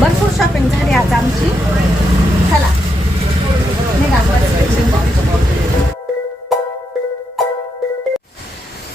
भरपूर शॉपिंग झाली आज आमची. चला निघा.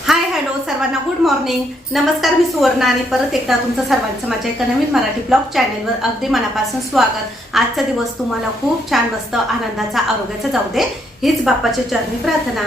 हाय हॅलो सर्वांना गुड मॉर्निंग नमस्कार मी सुवर्णा आणि परत एकदा तुमचं सर्वांचं माझ्या एका नवीन मराठी ब्लॉग चॅनेलवर अगदी मनापासून स्वागत. आजचा दिवस तुम्हाला खूप छान मस्त आनंदाचा आरोग्याचा जाऊ दे. हीच बाप्पाच्या चरणी प्रार्थना.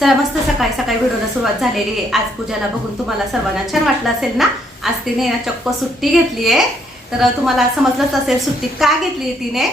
चला मस्त सकाळी सकाळी व्हिडिओला सुरुवात झालेली आहे. आज पूजाला बघून तुम्हाला सर्वांना छान वाटलं असेल ना? आज तिने चक्क सुट्टी घेतली आहे. तर तुम्हाला समजलंच असेल सुट्टी का घेतली तिने.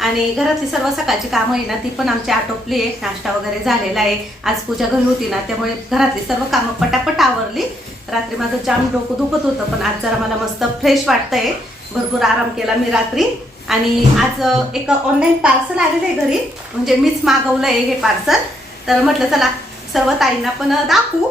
आणि घरातली सर्व सकाळची कामं आहे ना ती पण आमची आटोपली आहे. नाश्ता वगैरे झालेला आहे. आज पूजा घरी होती ना त्यामुळे घरातली सर्व कामं पटापट आवरली. रात्री माझं जाम डोकं दुखत होतं पण आज जरा मला मस्त फ्रेश वाटतंय. भरपूर आराम केला मी रात्री. आणि आज एक ऑनलाईन पार्सल आलेलं आहे घरी. म्हणजे मीच मागवलं आहे हे पार्सल तर म्हटलं चला सर्व ताईंना पण दाखवू.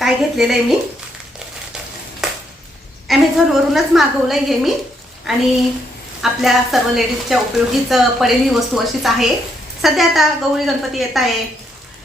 काय घेतलेलं आहे मी. ॲमेझॉनवरूनच मागवलं आहे हे मी. आणि आपल्या सर्व लेडीजच्या उपयोगीच पडेल ही वस्तू अशीच आहे. सध्या आता गौरी गणपती येत आहे.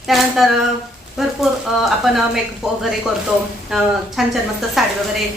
त्यानंतर भरपूर आपण मेकअप वगैरे करतो. छान छान मस्त साडी वगैरे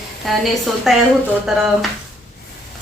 नेसून तयार होतो. तर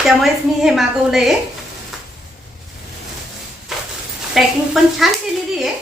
त्यामुळेच मी हे मागवलं आहे पॅकिंग पण छान केलेली आहे.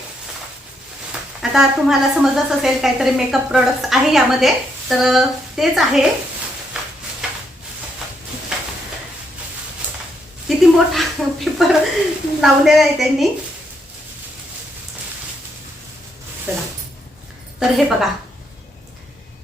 आता तुम्हाला समजलंच असेल काहीतरी मेकअप प्रोडक्ट्स आहे यामध्ये. तर तेच आहे. किती मोठा पेपर लावलेला आहे त्यांनी. चला. तर हे बघा.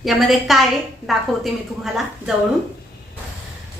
यामध्ये काय दाखवते मी तुम्हाला जवळून?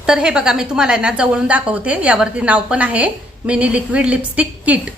तर हे बघा मी तुम्हाला आहे ना जवळून दाखवते. यावरती नाव पण आहे मिनी लिक्विड लिपस्टिक किट.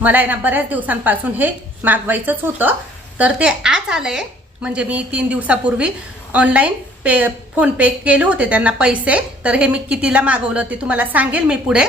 मला आहे ना बऱ्याच दिवसांपासून हे मागवायचंच होतं. तर ते आज आलंय. म्हणजे मी तीन दिवसापूर्वी ऑनलाईन पे फोनपे केले होते त्यांना पैसे तर हे मी कितीला मागवलं ते तुम्हाला सांगेल मी पुढे.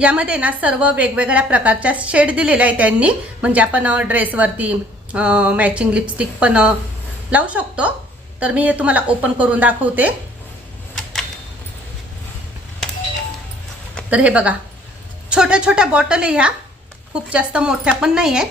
यामध्ये ना सर्व वेगवेगळ्या प्रकारच्या शेड दिलेल्या आहे त्यांनी. म्हणजे आपण ड्रेसवरती मॅचिंग लिपस्टिक पण लावू शकतो. तर मी हे तुम्हाला ओपन करून दाखवते. तर हे बघा. छोट्या छोट्या बॉटल आहे ह्या. खूप जास्त मोठ्या पण नाही आहे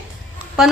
पण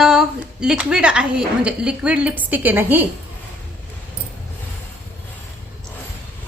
लिक्विड आहे म्हणजे लिक्विड लिपस्टिक आहे ना ही.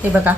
हे बघा.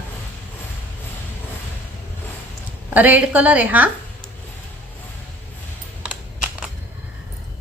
रेड कलर आहे हा.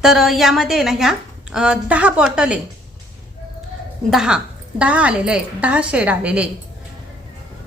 तर यामध्ये आहे ना ह्या दहा बॉटल आहे. दहा. दहा आलेले आहे दहा शेड आलेले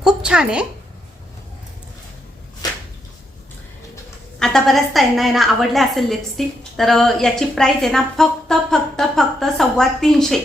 खूप छान आहे. आता बऱ्याच ताईंना आहे ना आवडले असेल लिपस्टिक तर याची प्राइस आहे ना फक्त फक्त फक्त सव्वा तीनशे.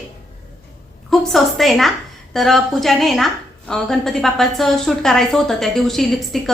खूप स्वस्त आहे ना? तर पूजाने आहे ना गणपती बाप्पाचं शूट करायचं होतं त्या दिवशी लिपस्टिक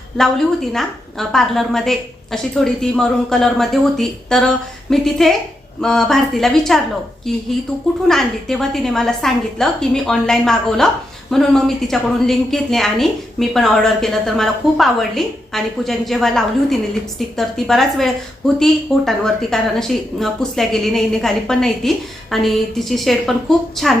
लावली होती ना पार्लरमध्ये अशी थोडी ती मरून कलरमध्ये होती. तर मी तिथे भारतीला विचारलं की ही तू कुठून आणली? तेव्हा तिने मला सांगितलं की मी ऑनलाईन मागवलं. म्हणून मग मी तिच्याकडून लिंक घेतली आणि मी पण ऑर्डर केलं. तर मला खूप आवडली. आणि पूजाने जेव्हा लावली होती ना लिपस्टिक तर ती बराच वेळ होती होटांवरती कारण अशी पुसल्या गेली नाही निघाली पण नाही ती. आणि तिची शेड पण खूप छान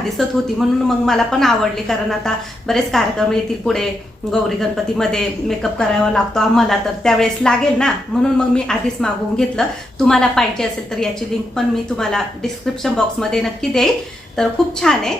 दिसत होती. म्हणून मग मला पण आवडली कारण आता बरेच कार्यक्रम येतील पुढे. गौरी गणपतीमध्ये मेकअप करावा लागतो आम्हाला तर त्यावेळेस लागेल ना? म्हणून मग मी आधीच मागवून घेतलं. तुम्हाला पाहिजे असेल तर याची लिंक पण मी तुम्हाला डिस्क्रिप्शन बॉक्समध्ये नक्की देईल. तर खूप छान आहे.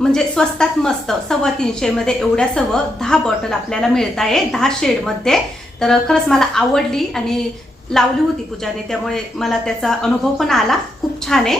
म्हणजे स्वस्तात मस्त सव्वा तीनशे मध्ये एवढ्या सर्व दहा बॉटल आपल्याला मिळत आहे दहा शेडमध्ये. तर खरंच मला आवडली आणि लावली होती पूजाने त्यामुळे मला त्याचा अनुभव पण आला. खूप छान आहे.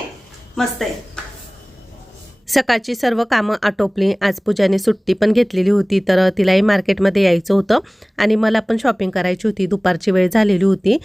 मस्त आहे. सकाळची सर्व कामं आटोपली. आज पूजाने सुट्टी पण घेतलेली होती तर तिलाही मार्केटमध्ये यायचं होतं. आणि मला पण शॉपिंग करायची होती. दुपारची वेळ झालेली होती.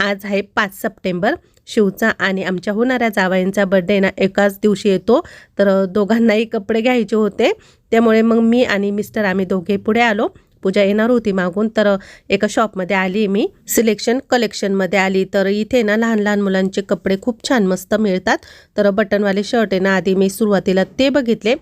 आज आहे पाच सप्टेंबर. शिवचा आणि आमच्या होणाऱ्या जावयांचा बर्थडे ना एकाच दिवशी येतो. तर दोघांनाही कपडे घ्यायचे होते. त्यामुळे मग मी आणि मिस्टर आम्ही दोघे पुढे आलो. पूजा येणार होती मागून तर एका शॉपमध्ये आली मी. सिलेक्शन कलेक्शनमध्ये आली. तर इथे ना लहान लहान मुलांचे कपडे खूप छान मस्त मिळतात. तर बटनवाले शर्ट आहे ना आधी मी सुरुवातीला ते बघितले.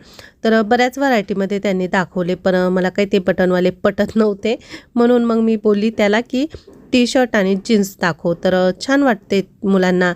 तर बऱ्याच व्हरायटीमध्ये त्यांनी दाखवले पण मला काही ते बटनवाले पटत नव्हते. म्हणून मग मी बोलली त्याला की टी शर्ट आणि जीन्स दाखव. तर छान वाटते मुलांना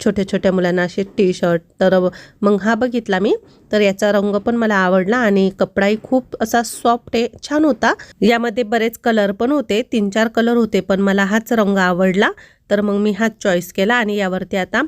छोट्या छोट्या मुलांना असे टी शर्ट तर मग हा बघितला मी. तर याचा रंग पण मला आवडला आणि कपडाही खूप असा सॉफ्ट आहे छान होता. यामध्ये बरेच कलर पण होते तीन चार कलर होते पण मला हाच रंग आवडला. तर मग मी हाच चॉईस केला आणि यावरती आता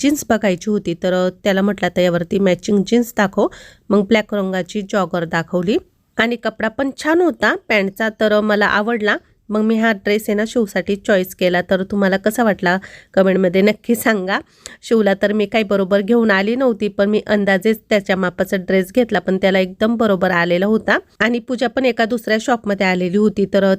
जीन्स बघायची होती. तर त्याला म्हटलं आता यावरती मॅचिंग जीन्स दाखव. मग ब्लॅक रंगाची जॉगर दाखवली. आणि कपडा पण छान होता पॅन्टचा तर मला आवडला. मग मी हा ड्रेस आहे ना शिवसाठी चॉईस केला. तर तुम्हाला कसा वाटला? कमेंटमध्ये नक्की सांगा. शिवला तर मी काही बरोबर घेऊन आली नव्हती पण मी अंदाजेच त्याच्या मापाचा ड्रेस घेतला पण त्याला एकदम बरोबर आलेला होता. आणि पूजा पण एका दुसऱ्या शॉपमध्ये आलेली होती. तर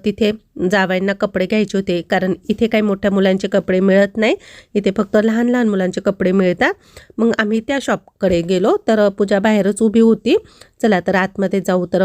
तिथे जावायंना कपडे घ्यायचे होते. कारण इथे काही मोठ्या मुलांचे कपडे मिळत नाही. इथे फक्त लहान लहान मुलांचे कपडे मिळतात. मग आम्ही त्या शॉपकडे गेलो. तर पूजा बाहेरच उभी होती. चला तर आतमध्ये जाऊ. तर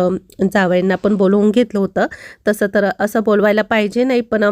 जावयांना पण बोलवून घेतलं होतं. तसं तर असं बोलवायला पाहिजे नाही. पण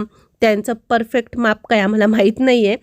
त्यांचं परफेक्ट माप काय आम्हाला माहीत नाही आहे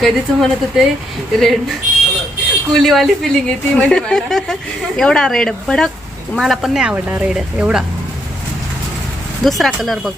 कधीच म्हणत होते रेड कुलीवाली फिलिंग येते म्हणजे मला. एवढा रेड भडक. मला पण नाही आवडला रेड एवढा. दुसरा कलर बघ.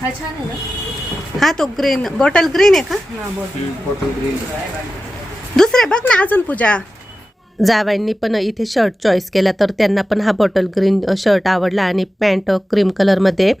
हा छान आहे ना? हा तो ग्रीन बॉटल ग्रीन आहे का? हा दुसरे बघ ना अजून पूजा. जावांनी पण इथे शर्ट चॉईस केला. तर त्यांना पण हा बॉटल ग्रीन शर्ट आवडला आणि पॅन्ट क्रीम कलरमध्ये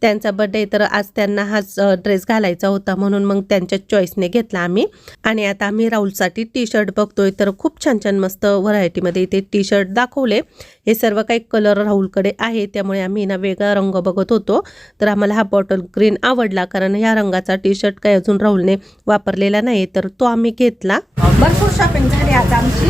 त्यांचा बड्डे तर आज त्यांना हाच ड्रेस घालायचा होता म्हणून मग त्यांच्या चॉईसने घेतला आम्ही. आणि आता आम्ही राहुलसाठी टी शर्ट बघतोय. तर खूप छान छान मस्त व्हरायटीमध्ये इथे टी शर्ट दाखवले. हे सर्व काही कलर राहुलकडे आहे. त्यामुळे आम्ही ना वेगळा रंग बघत होतो. तर आम्हाला हा बॉटल ग्रीन आवडला. कारण ह्या रंगाचा टी शर्ट काही अजून राहुलने वापरलेला नाही तर तो आम्ही घेतला. भरपूर शॉपिंग झाली आज आमची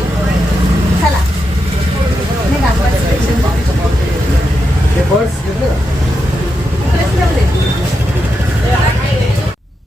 चला निघा.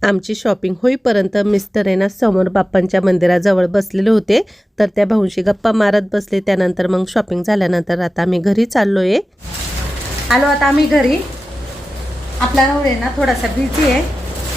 आमची शॉपिंग होईपर्यंत मिस्टर आहे ना समोर बाप्पांच्या मंदिराजवळ बसलेले होते. तर त्या भाऊंशी गप्पा मारत बसले. त्यानंतर मग शॉपिंग झाल्यानंतर आता आम्ही घरी चाललो आहे आलो आता आम्ही घरी. आपला राहुल आहे ना थोडासा बिझी आहे.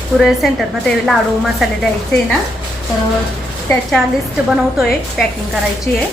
पुरे सेंटरमध्ये लाडू मसाले द्यायचे आहे ना. तर त्याच्या लिस्ट बनवतो आहे पॅकिंग करायची आहे.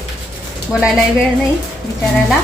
बोलायलाही वेळ नाही विचारायला.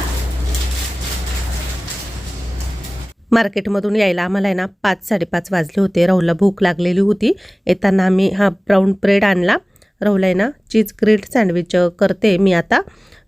मार्केटमधून यायला आम्हाला आहे ना पाच साडेपाच वाजले होते. राहुलला भूक लागलेली होती. येताना आम्ही हा ब्राऊन ब्रेड आणला. राहुलला आहे ना चीज ग्रिल्ड सँडविच करते मी आता.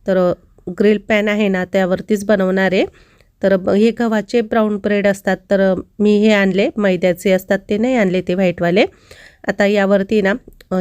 तर ग्रिल पॅन आहे ना त्यावरतीच बनवणार आहे. तर ब- हे गव्हाचे ब्राऊन ब्रेड असतात. तर मी हे आणले. मैद्याचे असतात ते नाही आणले ते व्हाईटवाले. आता यावरती ना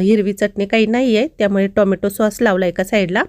हिरवी चटणी काही नाही आहे. त्यामुळे टोमॅटो सॉस लावला एका साईडला.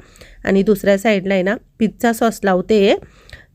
आणि दुसऱ्या साईडला आहे ना पिझ्झा सॉस लावते. आहे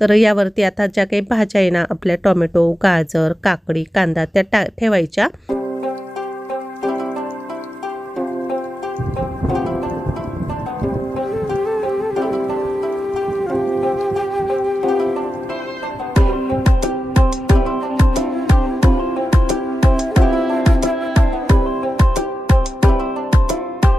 तर यावरती आता ज्या काही भाज्या आहे ना आपल्या टोमॅटो गाजर काकडी कांदा त्या टा ठेवायच्या.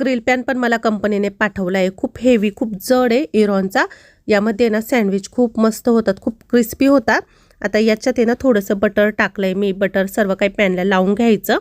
ग्रिल पॅन पण मला कंपनीने पाठवला आहे. खूप हेवी खूप जड आहे इरॉनचा. यामध्ये ना सँडविच खूप मस्त होतात खूप क्रिस्पी होतात. आता याच्यात आहे ना थोडंसं बटर टाकलं आहे मी. बटर सर्व काही पॅनला लावून घ्यायचं.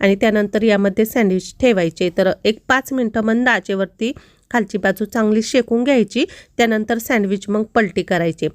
आणि त्यानंतर यामध्ये सँडविच ठेवायचे. तर एक पाच मिनटं मंद आचेवरती खालची बाजू चांगली शेकून घ्यायची त्यानंतर सँडविच मग पलटी करायची.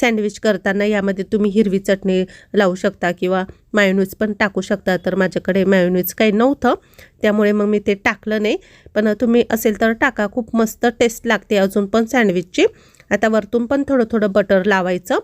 सँडविच करताना यामध्ये तुम्ही हिरवी चटणी लावू शकता किंवा मायोनीज पण टाकू शकता. तर माझ्याकडे मायोनीज काही नव्हतं त्यामुळे मग मी ते टाकलं नाही. पण तुम्ही असेल तर टाका खूप मस्त टेस्ट लागते अजून पण सँडविचची. आता वरतून पण थोडं थोडं बटर लावायचं.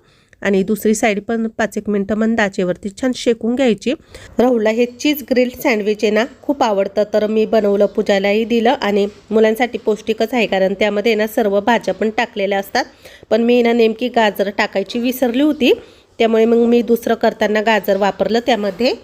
आणि दुसरी साईड पण पाच एक मिनटं मंद आचेवरती छान शेकून घ्यायची. राहुलला हे चीज ग्रिल्ड सँडविच आहे ना खूप आवडतं. तर मी बनवलं पूजालाही दिलं आणि मुलांसाठी पौष्टिकच आहे कारण त्यामध्ये ना सर्व भाज्या पण टाकलेल्या असतात. पण मी ना नेमकी गाजर टाकायची विसरली होती. त्यामुळे मग मी दुसरं करताना गाजर वापरलं त्यामध्ये.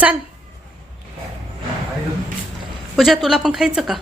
चाल. पूजा तुला पण खायचं का?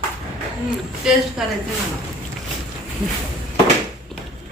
टेस्ट करायचं मला.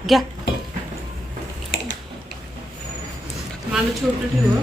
घ्या. मला छोटं ठेव.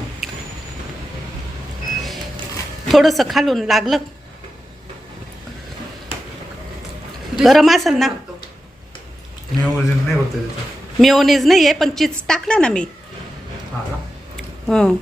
थोडंसं खालून लागलं. गरम असेल ना? मी वजन नाही होत त्याचं मिओनेज नाही आहे पण चीज टाकला ना मी. हा का? हं.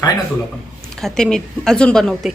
काय ना तुला पण? खाते मी अजून बनवते.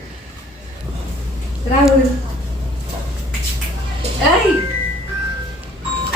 राहुल. ऐ,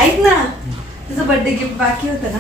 ऐक ना तुझं बर्थडे गिफ्ट बाकी होतं ना?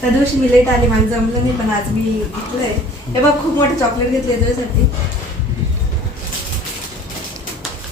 त्या दिवशी मी लेट आली मला जमलं नाही पण आज मी घेतलंय. हे बघ खूप मोठे चॉकलेट घेतले तुझ्यासाठी.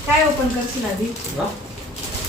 काय ओपन करशील आधी?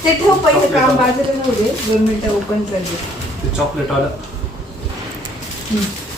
ते ठेव पहिले काम बाजूला नव्हू दे. दोन मिनिटं ओपन कर दे. ते चॉकलेट आलं.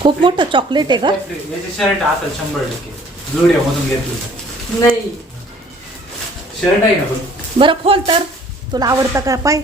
खूप मोठं चॉकलेट आहे याचे शर्ट असेल शंभर टक्के. जुडिओ मधून घेतलं. नाही. शर्ट आहे ना पण. बरं खोल तर. तुला आवडतं का? पाय.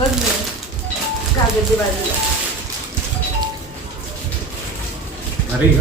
बघ. कागदी बाजूला. अरे ग.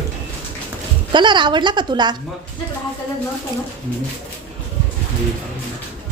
कलर आवडला का तुला? मग? तुझ्याकडे हा कलर नव्हता ना. हम्म.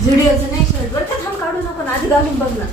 झुडिओचं नाही शर्ट बरं का थांब काढू नको ना. आधी घालून बघ ना.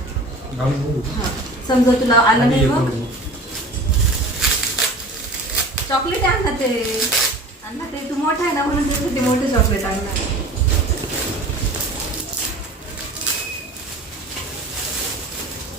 घालून बघू. हा. समजा तुला आलं आणि नाही हे बघ. करू. चॉकलेट आण ना ते. आण ना ते. तू मोठा आहे ना म्हणून तुझं ते मोठं चॉकलेट आणणार.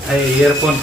इयरफोन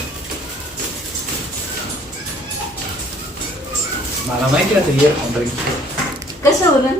मला माहिती आहे इयरफोन कसं बोलन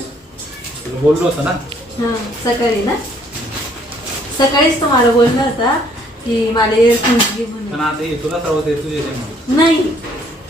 तुला बोललो होतं ना हा सकाळी ना सकाळीच तो मला बोलला होता की मला इयरफोन्स घे पण आता हे तुला सर्व ते तुझे ते म्हणून. नाही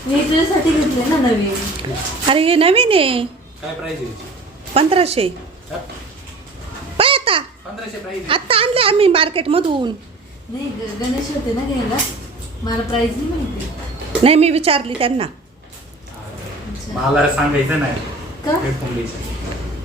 मी तुझ्यासाठी घेतले ना नवीन अरे हे नवीन आहे काय प्राइस आहे याची? पंधराशे हा? पाय आता पंधराशे प्राइस आता आणले आम्ही मार्केटमधून नाही ग- गणेश होते ना घ्यायला? मला प्राईस नाही माहिती. नाही मी विचारली त्यांना. मला सांगायचं नाही. का?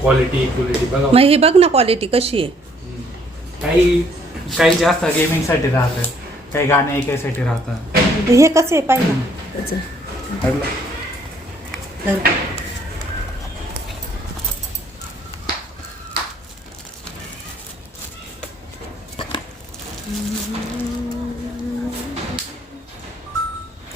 क्वालिटी क्वालिटी बघा. मग हे बघ ना क्वालिटी कशी आहे. हम्म. काही काही जास्त गेमिंगसाठी राहतं. काही गाणे ऐकायसाठी राहतं. हे कसं आहे पाहिजे त्याचं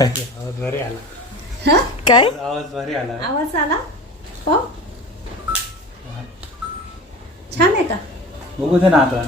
आवाज भारी आला हा? काय? आवाज भारी आला? आवाज आला हो. छान आहे का? बघू दे ना आता.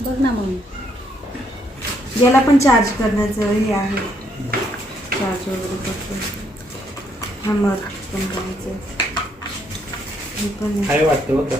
बघ ना मग याला पण चार्ज करण्याचं हे आहे. चार्ज वगैरे करतो. हमर पण करायचं. हे पण आहे. काय वाटतं बघ?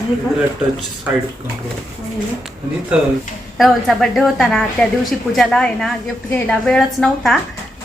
Touch side control? आणि राहुलचा बड्डे होता ना त्या दिवशी पूजाला आहे ना गिफ्ट घ्यायला वेळच नव्हता.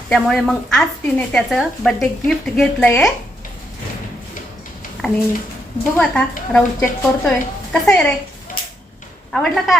त्यामुळे मग आज तिने त्याचं बड्डे गिफ्ट घेतलंय. आणि बघू आता राहुल चेक करतोय. कसं आहे रे? आवडलं का?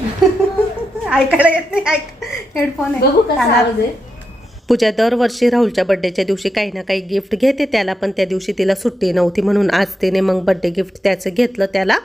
ऐकायला येत नाही ऐक. हेडफोन बघू कसा आवाज आहे. पूजा दरवर्षी राहुलच्या बड्डेच्या दिवशी काही ना काही गिफ्ट घेते त्याला पण त्या दिवशी तिला सुट्टी नव्हती म्हणून आज तिने मग बड्डे गिफ्ट त्याचं घेतलं त्याला.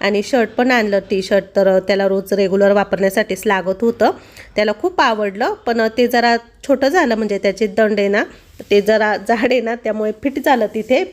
आणि शर्ट पण आणलं टी शर्ट तर त्याला रोज रेग्युलर वापरण्यासाठीच लागत होतं. त्याला खूप आवडलं पण ते जरा छोटं झालं म्हणजे त्याचे दंड आहे ना ते जरा झाड आहे ना त्यामुळे फिट झालं तिथे.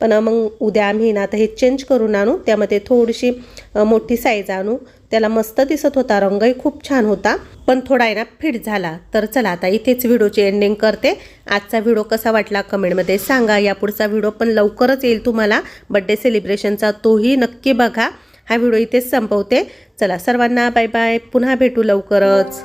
पण मग उद्या आम्ही ना आता हे चेंज करून आणू. त्यामध्ये थोडीशी मोठी साईज आणू. त्याला मस्त दिसत होता रंगही खूप छान होता. पण थोडा आहे ना फिट झाला. तर चला आता इथेच व्हिडिओची एंडिंग करते. आजचा व्हिडिओ कसा वाटला कमेंटमध्ये सांगा. या पुढचा व्हिडिओ पण लवकरच येईल तुम्हाला. बड्डे सेलिब्रेशनचा तोही नक्की बघा. हा व्हिडिओ इथेच संपवते. चला सर्वांना बाय बाय पुन्हा भेटू लवकरच.